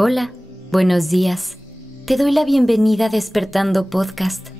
Hola, buenos días. Te doy la bienvenida a Despertando Podcast.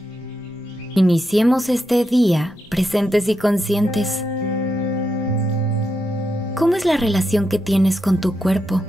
Iniciemos este día presentes y conscientes. ¿Cómo es la relación que tienes con tu cuerpo?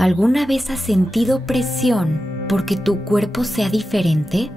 ¿Alguna vez has sentido presión porque tu cuerpo sea diferente?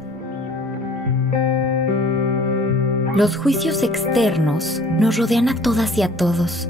Los juicios externos nos rodean a todas y a todos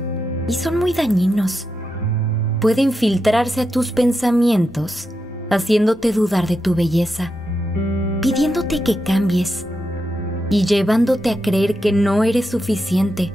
y son muy dañinos. Pueden filtrarse a tus pensamientos, haciéndote dudar de tu belleza, pidiéndote que cambies y llevándote a creer que no eres suficiente.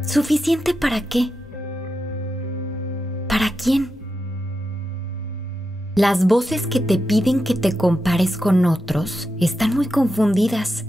¿Suficiente para qué? ¿Para quién? Las voces que te piden que te compares con otros están muy confundidas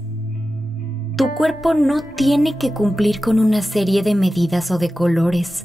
tu cuerpo no tiene que cumplir con una serie de medidas o de colores.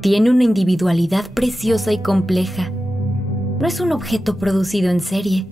Tiene una individualidad preciosa y compleja. No es un objeto producido en serie.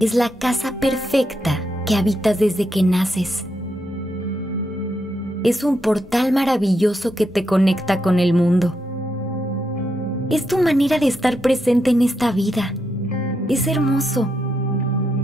Es la casa perfecta que habitas desde que naces. Es un portal maravilloso que te conecta con el mundo. Es tu manera de estar presente en esta vida. Es hermoso.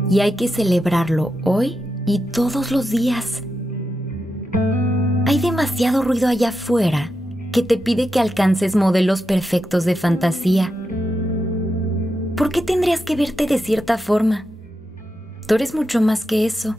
Y hay que celebrarlo hoy y todos los días. Hay demasiado ruido allá afuera que te pide que alcances modelos perfectos de fantasía. ¿Por qué tendrías que verte de cierta forma? Tú eres mucho más que eso.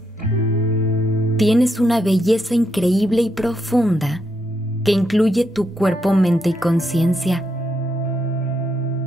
Tienes una belleza increíble y profunda que incluye tu cuerpo, mente y conciencia.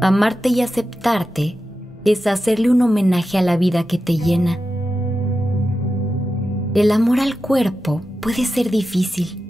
Amarte y aceptarte es hacerle un homenaje a la vida que te llena el amor al cuerpo puede ser difícil.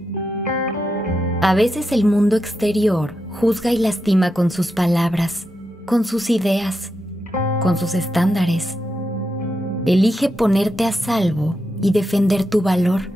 A veces el mundo exterior juzga y lastima con sus palabras, con sus ideas, con sus estándares. Elige ponerte a salvo y defender tu valor.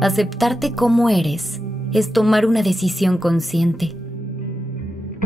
Aceptarte como eres es tomar una decisión consciente.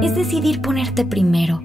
Es decidir ponerte primero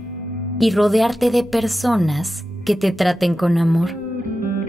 y rodearte de personas que te traten con amor,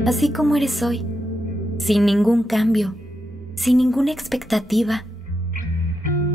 así como eres hoy sin ningún cambio, sin ninguna expectativa.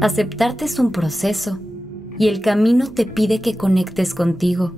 Aceptarte es un proceso y el camino te pide que conectes contigo.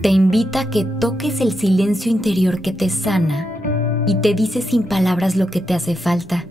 Te invita a que toques el silencio interior que te sana y te dice sin palabras lo que te hace falta.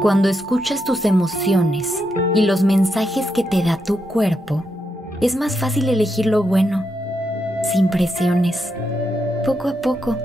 Cuando escuchas tus emociones y los mensajes que te da tu cuerpo, es más fácil elegir lo bueno, sin presiones, poco a poco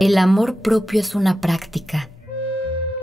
el amor propio es una práctica.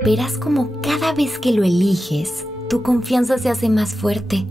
Verás como cada vez que lo eliges, tu confianza se hace más fuerte.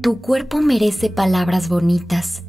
Tu cuerpo merece palabras bonitas.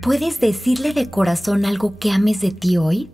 ¿Puedes decirle de corazón algo que ames de ti hoy?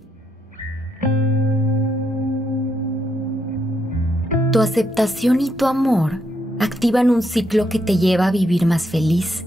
Tu aceptación y tu amor activan un ciclo que te lleva a vivir más feliz.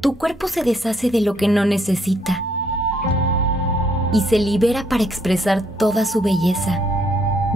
Tu cuerpo se deshace de lo que no necesita y se libera para expresar toda su belleza.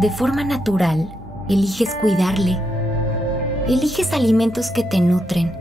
De forma natural, eliges cuidarle. Eliges alimentos que te nutren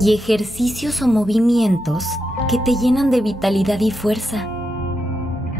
y ejercicios o movimientos que te llenan de vitalidad y fuerza.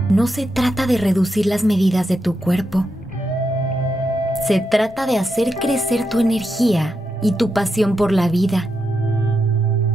No se trata de reducir las medidas de tu cuerpo. Se trata de hacer crecer tu energía y tu pasión por la vida.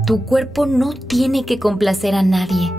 Tu cuerpo no tiene que complacer a nadie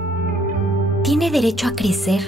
tiene derecho a crecer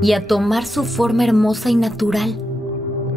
y a tomar su forma hermosa y natural.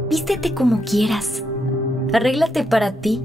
Vístete como quieras. Arréglate para ti.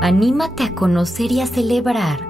Anímate a conocer y a celebrar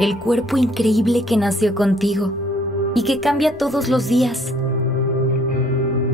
el cuerpo increíble que nació contigo y que cambia todos los días.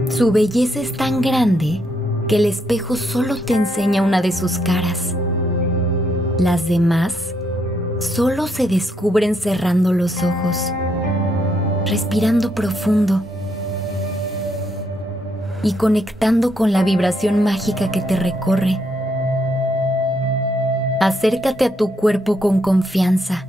Su belleza es tan grande que el espejo solo te enseña una de sus caras. Las demás solo se descubren cerrando los ojos respirando profundo y conectando con la vibración mágica que te recorre. Acércate a tu cuerpo con confianza.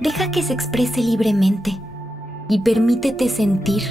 Deja que se exprese libremente y permítete sentir.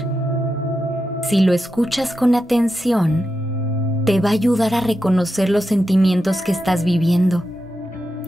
Si lo escuchas con atención, te va a ayudar a reconocer los sentimientos que estás viviendo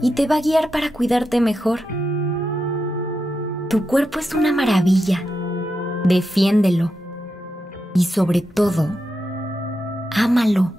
y te va a guiar para cuidarte mejor. Tu cuerpo es una maravilla. Defiéndelo. Y sobre todo, ámalo.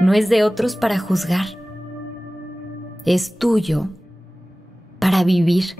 No es de otros para juzgar. Es tuyo para vivir.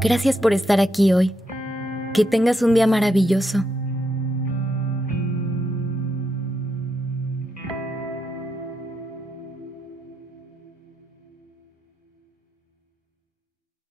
Gracias por estar aquí hoy. Que tengas un día maravilloso.